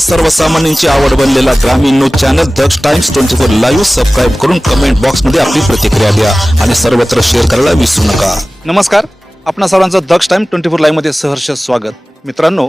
सर्वसामान्यांची आवड बनलेला ग्रामीण news channel Daksh times twenty four live subscribe करून कमेंट बॉक्समध्ये आपली प्रतिक्रिया द्या आणि सर्वत्र शेअर करायला विसरू नका. नमस्कार. आपणा सर्वांचं दक्ष टाइम ट्वेंटी फोर लाईव्हमध्ये सहर्ष स्वागत. मित्रांनो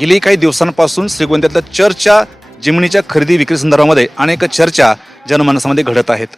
गेली काही दिवसांपासून श्रीगोंद्यातल्या चर्चा जिमणीच्या खरेदी विक्री संदर्भामध्ये अनेक चर्चा जनमानसामध्ये घडत आहेत.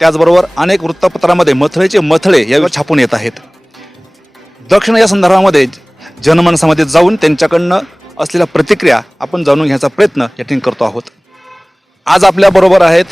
त्याचबरोबर अनेक वृत्तपत्रामध्ये मथळेचे मथळे यावर छापून येत आहेत. दक्षिण या संदर्भामध्ये जनमानसामध्ये जाऊन त्यांच्याकडनं असलेल्या प्रतिक्रिया आपण जाणून घ्यायचा प्रयत्न या ठिकाणी करतो आहोत. आज आपल्याबरोबर आहेत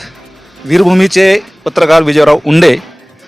वीरभूमीचे पत्रकार विजयराव उंडे.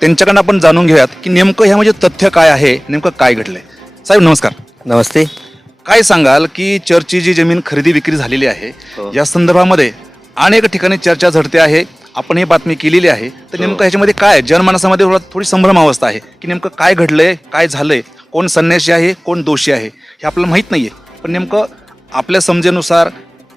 त्यांच्याकडनं आपण जाणून घेऊयात की नेमकं ह्यामध्ये तथ्य काय आहे नेमकं काय घडलंय. साहेब नमस्कार. नमस्ते. काय सांगाल की चर्चची जी जमीन खरेदी विक्री झालेली आहे हो. या संदर्भामध्ये अनेक ठिकाणी चर्चा झडते आहे आपण ही बातमी केलेली आहे. तर नेमकं ह्याच्यामध्ये काय आहे? जनमानसामध्ये थोडा- थोडी संभ्रम अवस्था आहे की नेमकं काय घडलंय काय झालंय कोण संन्यासी आहे कोण दोषी आहे हे आपल्याला माहीत नाहीये. पण नेमकं आपल्या समजेनुसार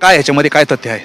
काय ह्याच्यामध्ये काय तथ्य आहे?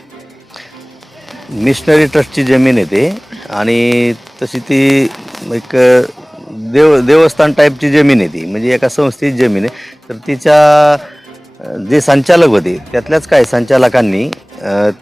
मिशनरी ट्रस्टची जमीन आहे ते आणि तशी ती एक देव देवस्थान टाईपची जमीन आहे ती. म्हणजे एका संस्थेची जमीन आहे. तर तिच्या जे संचालक होते त्यातल्याच काही संचालकांनी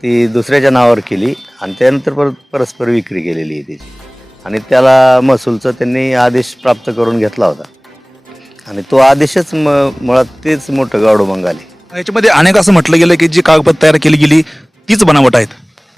ती दुसऱ्याच्या नावावर केली आणि त्यानंतर परत परस्पर विक्री केलेली आहे त्याची. आणि त्याला महसूलचा त्यांनी आदेश प्राप्त करून घेतला होता. आणि तो आदेशच म मुळात तेच मोठं गावडो मंगाले ह्याच्यामध्ये अनेक असं म्हटलं गेलं की जी कागदपत्र तयार केली गेली तीच बनावट आहेत.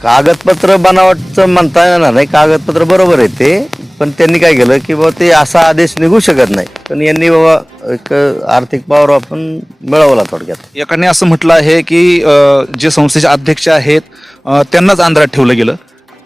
कागदपत्र बनावटचं म्हणता येणार नाही. कागदपत्र बरोबर आहे ते पण त्यांनी काय केलं की बाबा ते असा आदेश निघू शकत नाही. पण यांनी बाबा एक आर्थिक पावर आपण मिळवला थोडक्यात. एकाने असं म्हटलं आहे की अं, जे संस्थेचे अध्यक्ष आहेत अं, त्यांनाच आंध्रात ठेवलं गेलं.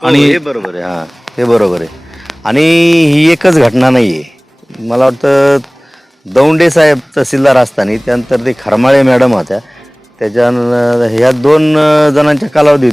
आणि हे बरोबर आहे. हां हे बरोबर आहे. आणि ही एकच घटना नाही आहे मला वाटतं दौंडे साहेब तहसीलदार असताना त्यानंतर ते खरमाळे मॅडम होत्या. त्याच्या ह्या दोन जणांच्या कालावधीत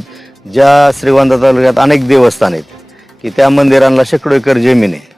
ज्या श्रीगोंदा तालुक्यात अनेक देवस्थान आहेत की त्या मंदिरांना शेकडो एकर जमीन आहे.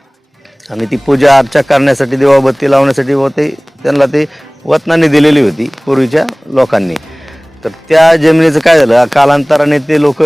आणि ती पूजा अर्चा करण्यासाठी देवाबत्ती लावण्यासाठी व ते त्यांना ते वतनाने दिलेली होती पूर्वीच्या लोकांनी. तर त्या जमिनीचं काय झालं कालांतराने ते लोक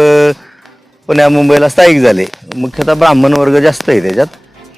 पुण्या मुंबईला स्थायिक झाले. मुख्यतः ब्राह्मण वर्ग जास्त आहे त्याच्यात.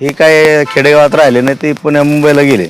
हे काय खेडेगावात राहिले नाही ते पुण्या मुंबईला गेले.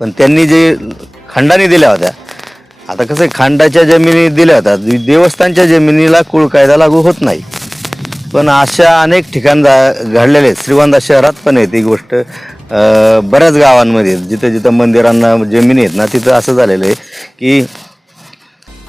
पण त्यांनी जे खंडाने दिल्या होत्या आता कसं आहे, खांडाच्या जमिनी दिल्या होत्या देवस्थानच्या जमिनीला कुळ कायदा लागू होत नाही. पण अशा अनेक ठिकाण जा घडलेले आहेत. श्रीगोंदा शहरात पण आहे ती गोष्ट. बऱ्याच गावांमध्ये जिथं जिथं मंदिरांना जमिनी आहेत ना तिथं असं झालेलं आहे की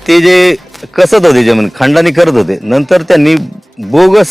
ते जे कसत होते जमीन खंडाने करत होते नंतर त्यांनी बोगस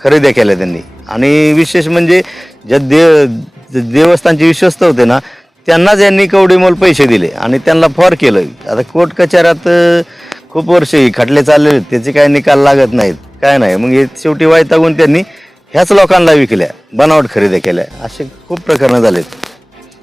खरेद्या केल्या त्यांनी. आणि विशेष म्हणजे ज्या देव देवस्थानचे विश्वस्त होते ना त्यांनाच यांनी कवडीमोल पैसे दिले आणि त्यांना फॉर केलं. आता कोर्ट कचऱ्यात खूप वर्ष ही खटले चालले आहेत, त्याचे काय निकाल लागत नाहीत. काय नाही मग हे शेवटी वैतागून त्यांनी ह्याच लोकांना विकल्या बनावट खरेदी केल्या. असे खूप प्रकरणं झालेत.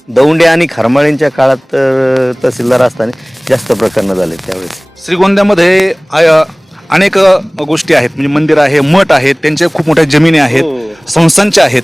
दौंडे आणि खरमाळींच्या काळात अं, तहसीलदार असताना जास्त प्रकरणं झालेत त्यावेळेस. श्रीगोंद्यामध्ये अनेक गोष्टी आहेत. म्हणजे मंदिर आहे मठ आहेत त्यांच्या खूप मोठ्या जमिनी आहेत संस्थांच्या आहेत.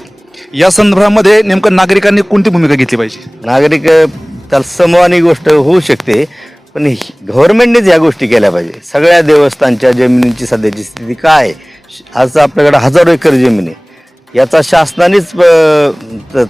या संदर्भामध्ये नेमकं नागरिकांनी कोणती भूमिका घेतली पाहिजे? नागरिक त्याला समवानी गोष्ट होऊ शकते पण गव्हर्नमेंटनेच या गोष्टी केल्या पाहिजे. सगळ्या देवस्थानच्या जमिनीची सध्याची स्थिती काय आहे? आज आपल्याकडे हजारो एकर जमीन आहे. याचा शासनानेच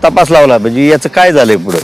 तपास लावला पाहिजे याचं काय झालं आहे पुढं?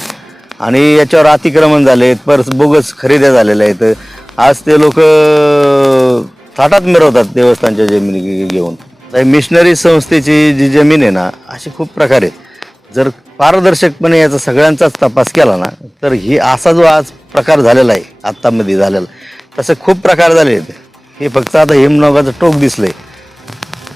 आणि याच्यावर अतिक्रमण झाले परस बोगस खरेद्या झालेल्या आहेत. आज ते लोक थाटात मिरवतात देवस्थानच्या जमिनी घेऊन. मिशनरी संस्थेची जी जमीन आहे ना असे खूप प्रकार आहेत. जर पारदर्शकपणे याचा सगळ्यांचाच तपास केला ना तर ही असा जो आज प्रकार झालेला आहे आत्तामध्ये झालेला तसे खूप प्रकार झाले आहेत. हे फक्त आता हिमनगाचं टोक दिसलंय.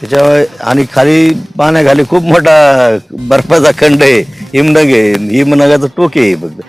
त्याच्यामुळे आणि खाली पाण्याखाली खूप मोठा बर्फाचा खंड आहे हिमनग आहे हिमनगाचं टोक आहे फक्त.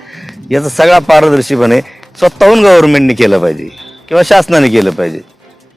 याचा सगळा पारदर्शीपणे स्वतःहून गव्हर्नमेंटने केलं पाहिजे किंवा शासनाने केलं पाहिजे.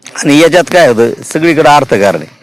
आणि याच्यात काय होतं सगळीकडे अर्थकारण आहे.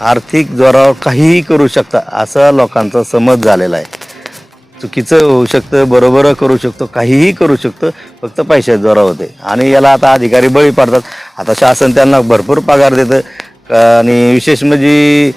आर्थिक जोरावर काहीही करू शकता असा लोकांचा समज झालेला आहे. चुकीचं होऊ शकतं बरोबर करू शकतो काहीही करू शकतो फक्त पैशाच्या जोरावर होते. आणि याला आता अधिकारी बळी पडतात. आता शासन त्यांना भरपूर पगार देतं. आणि विशेष म्हणजे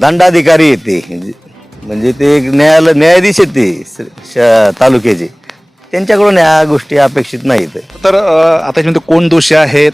दंडाधिकारी येते. म्हणजे ते एक न्यायालय न्यायाधीश येते श- तालुक्याचे. त्यांच्याकडून या गोष्टी अपेक्षित नाहीत. तर आता कोण दोषी आहेत?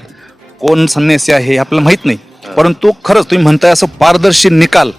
कोण संन्यासी आहे हे आपल्याला माहीत नाही. परंतु खरंच तुम्ही म्हणताय असं पारदर्शी निकाल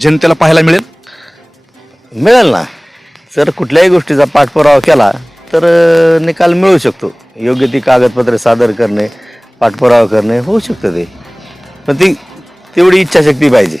जनतेला पाहायला मिळेल? मिळेल ना. जर कुठल्याही गोष्टीचा पाठपुरावा केला तर अं, निकाल मिळू शकतो. योग्य ती कागदपत्रे सादर करणे पाठपुरावा करणे होऊ शकतं ते. पण ती तेवढी इच्छाशक्ती पाहिजे.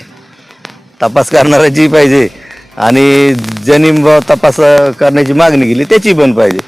तपास करणाऱ्याची पाहिजे. आणि ज्यांनी तपास करण्याची मागणी केली त्याची पण पाहिजे.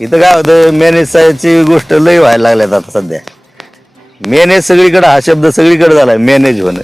इथं काय होतं मॅनेजची गोष्ट लय व्हायला लागल्यात आता सध्या. मॅनेज सगळीकडे हा शब्द सगळीकडे झाला आहे मॅनेज होणं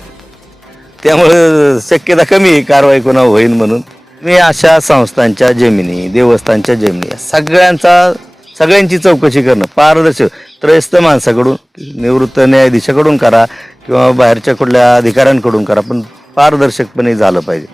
त्यामुळं शक्यता कमी आहे कारवाई कोणा होईल म्हणून. मी अशा संस्थांच्या जमिनी देवस्थानच्या जमिनी सगळ्यांचा सगळ्यांची चौकशी करणं पारदर्शक त्रयस्थ माणसाकडून निवृत्त न्यायाधीशाकडून करा किंवा बाहेरच्या कुठल्या अधिकाऱ्यांकडून करा पण पारदर्शकपणे झालं पाहिजे.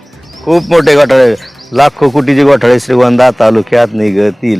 खूप मोठे घोटाळे लाखो कोटीचे घोटाळे श्रीगोंदा तालुक्यात निघतील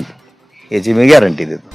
याची मी गॅरंटी देतो.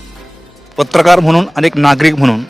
पत्रकार म्हणून अनेक नागरिक म्हणून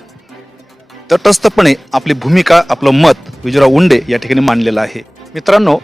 तटस्थपणे आपली भूमिका आपलं मत विजयराव उंडे या ठिकाणी मांडलेलं आहे. मित्रांनो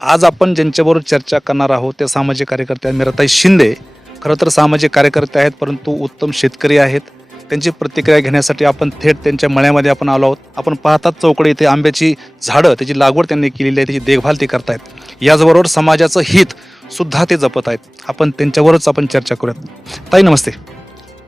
आज आपण ज्यांच्याबरोबर चर्चा करणार आहोत त्या सामाजिक कार्यकर्त्या आहेत शिंदे. खरं तर सामाजिक कार्यकर्ते आहेत परंतु उत्तम शेतकरी आहेत. त्यांची प्रतिक्रिया घेण्यासाठी आपण थेट त्यांच्या मळ्यामध्ये आपण आलो आहोत. आपण पाहतात चौकडे इथे आंब्याची झाडं त्याची लागवड त्यांनी केलेली आहे त्याची देखभाल ते करतायत. याचबरोबर समाजाचं हित सुद्धा ते जपत आहेत. आपण त्यांच्यावरच आपण चर्चा करूयात. ताई नमस्ते.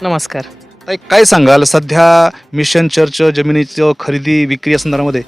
नमस्कार. ताई काय सांगाल? सध्या मिशन चर्च जमिनीचं खरेदी विक्री या संदर्भामध्ये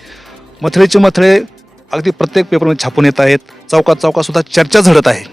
मथळेचे मथळे अगदी प्रत्येक पेपरमध्ये छापून येत आहेत. चौकात चौकात सुद्धा चर्चा झडत आहे.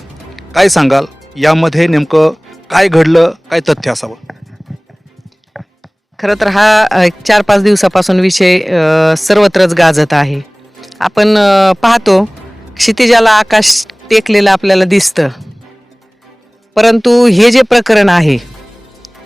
काय सांगाल? यामध्ये नेमकं काय घडलं? काय तथ्य असावं? खरं तर हा अ, एक चार पाच दिवसापासून विषय अ, सर्वत्रच गाजत आहे. आपण अ, पाहतो क्षितिजाला आकाश टेकलेलं आपल्याला दिसतं. परंतु हे जे प्रकरण आहे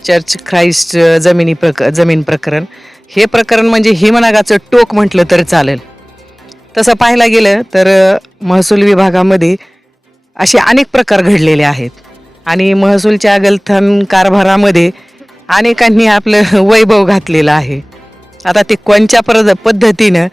चर्च ख्राइस्ट जमिनी प्रक जमीन प्रकरण. हे प्रकरण म्हणजे हिमनागाचं टोक म्हटलं तर चालेल. तसं पाहायला गेलं तर महसूल विभागामध्ये असे अनेक प्रकार घडलेले आहेत. आणि महसूलच्या गलथन कारभारामध्ये अनेकांनी आपलं वैभव घातलेलं आहे. आता ते कोणत्या प्रद पद्धतीनं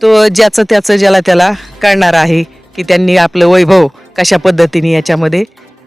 तो ज्याचं त्याचं ज्याला त्याला कळणार आहे की त्यांनी आपलं वैभव कशा पद्धतीने याच्यामध्ये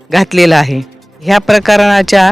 घातलेलं आहे. ह्या प्रकरणाच्या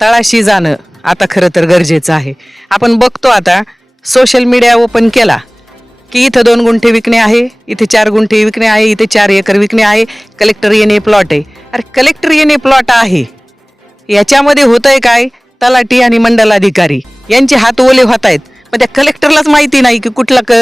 तळाशी जाणं आता खरं तर गरजेचं आहे. आपण बघतो आता सोशल मीडिया ओपन केला की इथं दोन गुंठे विकणे आहे इथे चार गुंठे विकणे आहे इथे चार एकर विकणे आहे कलेक्टर येणे प्लॉट आहे. अरे कलेक्टर येणे प्लॉट आहे. याच्यामध्ये होतंय काय? तलाठी आणि मंडलाधिकारी. यांचे हात ओले होत आहेत. मग त्या कलेक्टरलाच माहिती नाही की कुठला क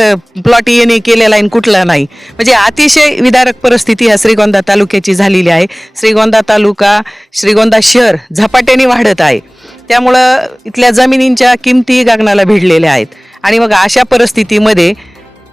प्लॉट येणे केलेला आहे आणि कुठला नाही. म्हणजे अतिशय विदारक परिस्थिती ह्या श्रीगोंदा तालुक्याची झालेली आहे. श्रीगोंदा तालुका श्रीगोंदा शहर झपाट्याने वाढत आहे. त्यामुळं इथल्या जमिनींच्या किमती गगनाला भिडलेल्या आहेत. आणि मग अशा परिस्थितीमध्ये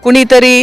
कुणीतरी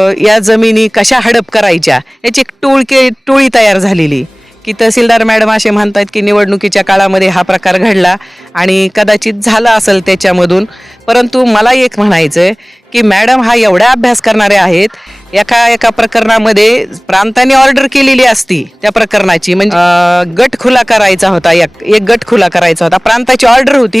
या जमिनी कशा हडप करायच्या याची एक टोळके टोळी तयार झालेली. की तहसीलदार मॅडम असे म्हणतात की निवडणुकीच्या काळामध्ये हा प्रकार घडला आणि कदाचित झाला असेल त्याच्यामधून. परंतु मला एक म्हणायचं आहे की मॅडम हा एवढा अभ्यास करणारे आहेत एका एका प्रकरणामध्ये प्रांताने ऑर्डर केलेली असती त्या प्रकरणाची. म्हणजे गट खुला करायचा होता एक एक गट खुला करायचा होता. प्रांताची ऑर्डर होती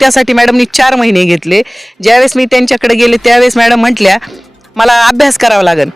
त्यासाठी मॅडमनी चार महिने घेतले. ज्यावेळेस मी त्यांच्याकडे गेले त्यावेळेस मॅडम म्हटल्या मला अभ्यास करावा लागेल.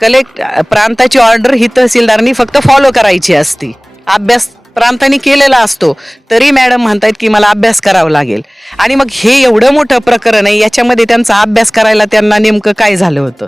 कलेक्ट प्रांताची ऑर्डर ही तहसीलदारनी फक्त फॉलो करायची असती. अभ्यास प्रांताने केलेला असतो तरी मॅडम म्हणतायत की मला अभ्यास करावा लागेल. आणि मग हे एवढं मोठं प्रकरण आहे याच्यामध्ये त्यांचा अभ्यास करायला त्यांना नेमकं काय झालं होतं?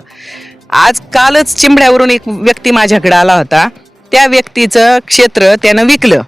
आज कालच चिंबड्यावरून एक व्यक्ती माझ्याकडे आला होता. त्या व्यक्तीचं क्षेत्र त्यानं विकलं.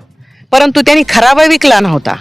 परंतु त्यांनी खराबा विकला नव्हता.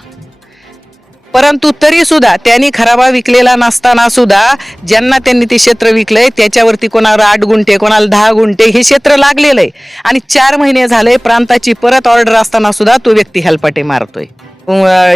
परंतु तरी सुद्धा त्यांनी खराबा विकलेला नसताना सुद्धा ज्यांना त्यांनी ते क्षेत्र विकलंय त्याच्यावरती कोणाला आठ गुंठे कोणाला दहा गुंठे हे क्षेत्र लागलेलं आहे आणि चार महिने झाले प्रांताची परत ऑर्डर असताना सुद्धा तो व्यक्ती हेलपाटे मारतोय.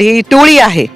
ही टोळी आहे.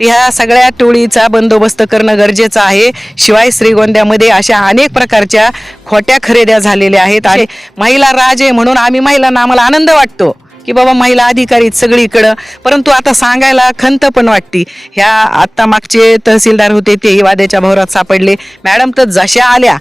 ह्या सगळ्या टोळीचा बंदोबस्त करणं गरजेचं आहे. शिवाय श्रीगोंद्यामध्ये अशा अनेक प्रकारच्या खोट्या खरेद्या झालेल्या आहेत. आणि महिला राजे म्हणून आम्ही महिलांना आम्हाला आनंद वाटतो. की बाबा महिला अधिकारी आहेत सगळीकडं. परंतु आता सांगायला खंत पण वाटते. ह्या आत्ता मागचे तहसीलदार होते ते वाद्याच्या भवरात सापडले. मॅडम तर जशा आल्या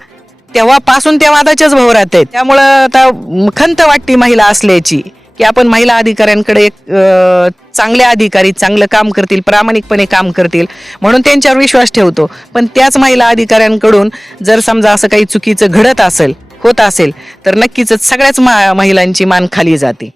तेव्हापासून त्या वादाच्याच भवरात आहेत. त्यामुळं आता खंत वाटते महिला असल्याची की आपण महिला अधिकाऱ्यांकडे एक चांगले अधिकारी चांगलं काम करतील प्रामाणिकपणे काम करतील म्हणून त्यांच्यावर विश्वास ठेवतो. पण त्याच महिला अधिकाऱ्यांकडून जर समजा असं काही चुकीचं घडत असेल होत असेल तर नक्कीच सगळ्याच मा- महिलांची मान खाली जाते.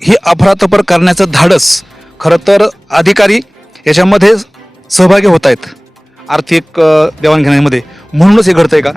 हे अफरातफर करण्याचं धाडस खरं तर अधिकारी याच्यामध्ये सहभागी होत आहेत आर्थिक देवाणघेवाणीमध्ये. म्हणूनच हे घडतंय का?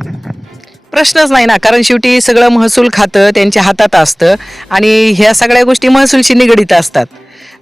प्रश्नच नाही ना कारण शेवटी सगळं महसूल खातं त्यांच्या हातात असतं आणि ह्या सगळ्या गोष्टी महसूलशी निगडीत असतात.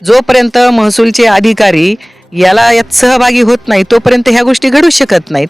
जोपर्यंत महसूलचे अधिकारी याला यात सहभागी होत नाही तोपर्यंत ह्या गोष्टी घडू शकत नाहीत.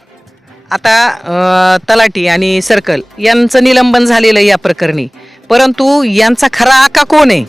आता तलाटी आणि सर्कल यांचं निलंबन झालेलं आहे या प्रकरणी. परंतु यांचा खरा आका कोण आहे?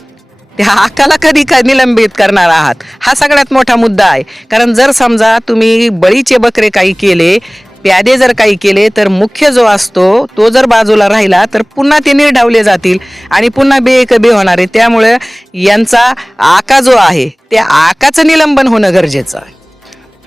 त्या आकाला कधी का निलंबित करणार आहात? हा सगळ्यात मोठा मुद्दा आहे. कारण जर समजा तुम्ही बळीचे बकरे काही केले प्यादे जर काही केले तर मुख्य जो असतो तो जर बाजूला राहिला तर पुन्हा ते निर्ढावले जातील आणि पुन्हा बेकबे होणार आहे. त्यामुळे यांचा आका जो आहे त्या आकाचं निलंबन होणं गरजेचं आहे.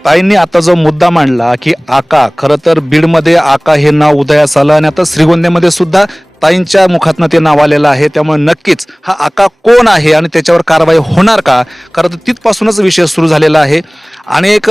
ताईंनी आता जो मुद्दा मांडला की आका खरं तर बीडमध्ये आका हे नाव उदयास आलं आणि आता श्रीगोंद्यामध्ये सुद्धा ताईंच्या मुखातनं ते नाव आलेलं आहे. त्यामुळे नक्कीच हा आका कोण आहे आणि त्याच्यावर कारवाई होणार का? कारण तर तिथपासूनच विषय सुरू झालेला आहे. अनेक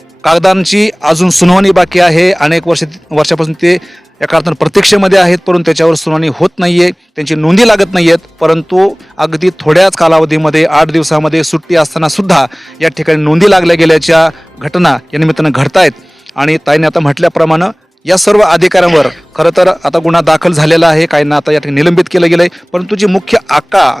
कागदांची अजून सुनावणी बाकी आहे. अनेक वर्ष वर्षापासून ते एका अर्थानं प्रतीक्षेमध्ये आहेत परंतु त्याच्यावर सुनावणी होत नाही आहे त्यांची नोंदी लागत नाही आहेत परंतु अगदी थोड्याच कालावधीमध्ये आठ दिवसामध्ये सुट्टी असतानासुद्धा या ठिकाणी नोंदी लागल्या गेल्याच्या घटना या निमित्तानं घडत आहेत आणि ताईने आता म्हटल्याप्रमाणे या सर्व अधिकाऱ्यांवर खरं तर आता गुन्हा दाखल झालेला आहे. काहींना आता या ठिकाणी निलंबित केलं गेलं आहे परंतु जी मुख्य आका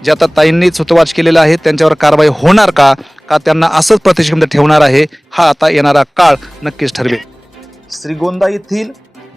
जे आता ताईंनी सुतवाच केलेला आहे त्यांच्यावर कारवाई होणार का? का त्यांना असंच प्रतिष्ठेमध्ये ठेवणार आहे? हा आता येणारा काळ नक्कीच ठरवेल. श्रीगोंदा येथील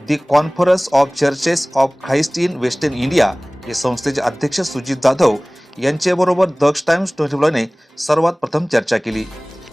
the conference of churches of Christ in western India हे संस्थेचे अध्यक्ष सुजित जाधव यांच्याबरोबर दक्ष टाइम्स ट्वेंटी सर्वात प्रथम चर्चा केली.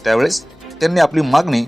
त्यावेळेस त्यांनी आपली मागणी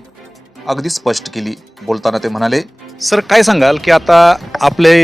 अगदी स्पष्ट केली. बोलताना ते म्हणाले सर काय सांगाल की आता आपले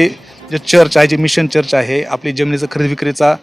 जे चर्च आहे जे मिशन चर्च आहे आपली जमिनीचा खरेदी विक्रीचा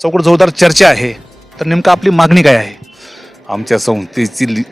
चौकट जोरदार चर्चा आहे तर नेमकं आपली मागणी काय आहे? आमच्या संस्थेची लि-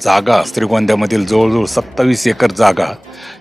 जागा श्रीगोंद्यामधील जवळजवळ सत्तावीस एकर जागा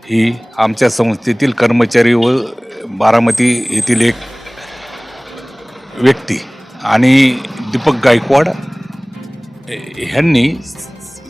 ही आमच्या संस्थेतील कर्मचारी व बारामती येथील एक व्यक्ती आणि दीपक गायकवाड ह्यांनी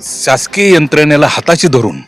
शासकीय यंत्रणेला हाताशी धरून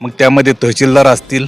मग त्यामध्ये तहसीलदार असतील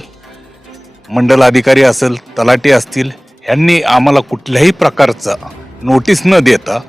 मंडल अधिकारी असेल तलाटी असतील ह्यांनी आम्हाला कुठल्याही प्रकारचा नोटीस न देता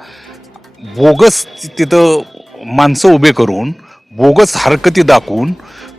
बोगस तिथं माणसं उभे करून बोगस हरकती दाखवून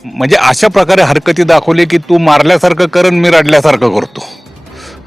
म्हणजे अशा प्रकारे हरकती दाखवले की तू मारल्यासारखं करण मी रडल्यासारखं करतो.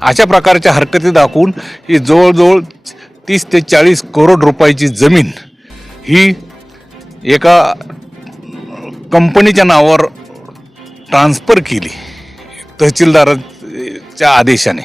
अशा प्रकारच्या हरकती दाखवून ही जवळजवळ तीस ते चाळीस करोड रुपयाची जमीन ही एका कंपनीच्या नावावर ट्रान्सफर केली. तहसीलदाराच्या आदेशाने.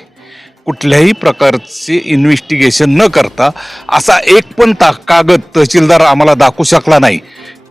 कुठल्याही प्रकारचे इन्व्हेस्टिगेशन न करता असा एक पण ता कागद तहसीलदार आम्हाला दाखवू शकला नाही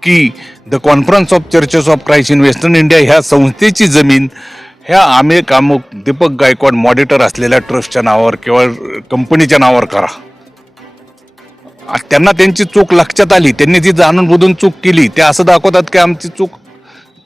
की the conference of churches of Christ in western India ह्या संस्थेची जमीन ह्या आम्ही कामुक दीपक गायकवाड मॉडिटर असलेल्या ट्रस्टच्या नावावर किंवा कंपनीच्या नावावर करा. त्यांना त्यांची चूक लक्षात आली. त्यांनी जी जाणून बुजून चूक केली ते असं दाखवतात की आमची चूक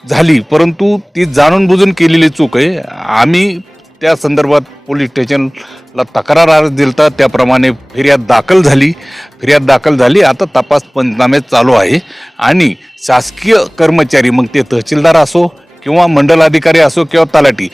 झाली. परंतु ती जाणून बुजून केलेली चूक आहे. आम्ही त्या संदर्भात पोलीस स्टेशनला तक्रार अर्ज दिलता. त्याप्रमाणे फिर्याद दाखल झाली. फिर्याद दाखल झाली. आता तपास पंचनामे चालू आहे. आणि शासकीय कर्मचारी मग ते तहसीलदार असो किंवा मंडल अधिकारी असो किंवा तलाठी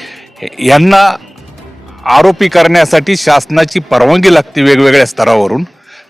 यांना आरोपी करण्यासाठी शासनाची परवानगी लागते वेगवेगळ्या स्तरावरून.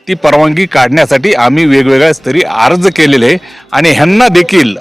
ती परवानगी काढण्यासाठी आम्ही वेगवेगळ्या स्तरी अर्ज केलेले आहे आणि ह्यांना देखील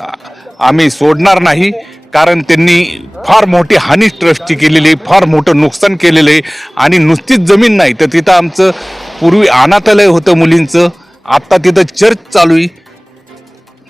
आम्ही सोडणार नाही कारण त्यांनी फार मोठी हानी ट्रस्टची केलेली आहे फार मोठं नुकसान केलेलं आहे आणि नुसतीच जमीन नाही. तर तिथं आमचं पूर्वी अनाथालय होतं मुलींचं आत्ता तिथं चर्च चालू आहे.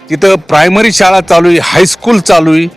तिथं प्रायमरी शाळा चालू आहे हायस्कूल चालू आहे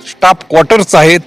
स्टाफ क्वार्टर्स आहेत.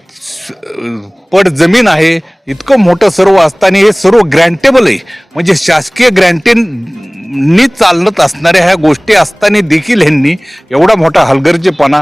पड जमीन आहे इतकं मोठं सर्व असताना हे सर्व ग्रँटेबल आहे. म्हणजे शासकीय ग्रँटेननी चालत असणाऱ्या ह्या गोष्टी असताना देखील ह्यांनी एवढा मोठा हलगर्जीपणा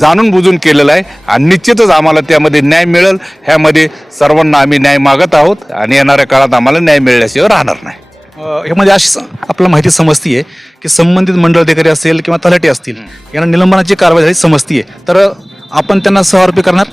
जाणून बुजून केलेला आहे. आणि निश्चितच आम्हाला त्यामध्ये न्याय मिळेल. ह्यामध्ये सर्वांना आम्ही न्याय मागत आहोत. आणि येणाऱ्या काळात आम्हाला न्याय मिळाल्याशिवाय राहणार नाही. अ, यामध्ये अशी आपल्याला माहिती समजतीये की संबंधित मंडळ अधिकारी असेल किंवा तलाठी असतील यांना निलंबनाची कारवाई झाली समजतीये. तर आपण त्यांना सहआरोपी करणार?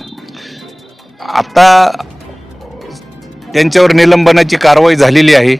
आता त्यांच्यावर निलंबनाची कारवाई झालेली आहे.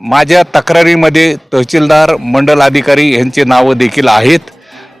माझ्या तक्रारीमध्ये तहसीलदार मंडल अधिकारी यांचे नावं देखील आहेत.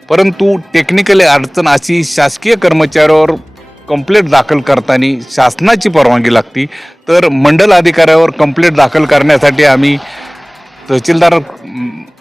परंतु टेक्निकली अडचण अशी शासकीय कर्मचाऱ्यावर कंप्लेंट दाखल करताना शासनाची परवानगी लागते. तर मंडल अधिकाऱ्यावर कंप्लेंट दाखल करण्यासाठी आम्ही तहसीलदार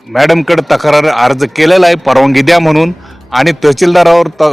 मॅडमकडे तक्रार अर्ज केलेला आहे. परवानगी द्या म्हणून आणि तहसीलदारावर त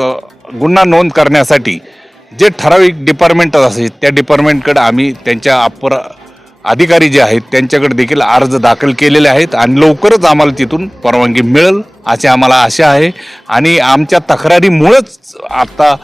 गुन्हा नोंद करण्यासाठी जे ठराविक डिपार्टमेंट असेल त्या डिपार्टमेंटकडे आम्ही त्यांच्या अपर अधिकारी जे आहेत त्यांच्याकडे देखील अर्ज दाखल केलेले आहेत आणि लवकरच आम्हाला तिथून परवानगी मिळेल अशी आम्हाला आशा आहे. आणि आमच्या तक्रारीमुळंच आता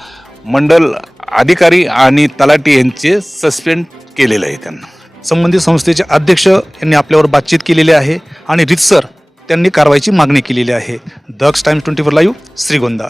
मंडल अधिकारी आणि तलाटी यांचे सस्पेंड केलेलं आहे त्यांना. संबंधित संस्थेचे अध्यक्ष यांनी आपल्यावर बातचीत केलेली आहे आणि रितसर त्यांनी कारवाईची मागणी केलेली आहे. Daksh times twenty four live Shrigonda.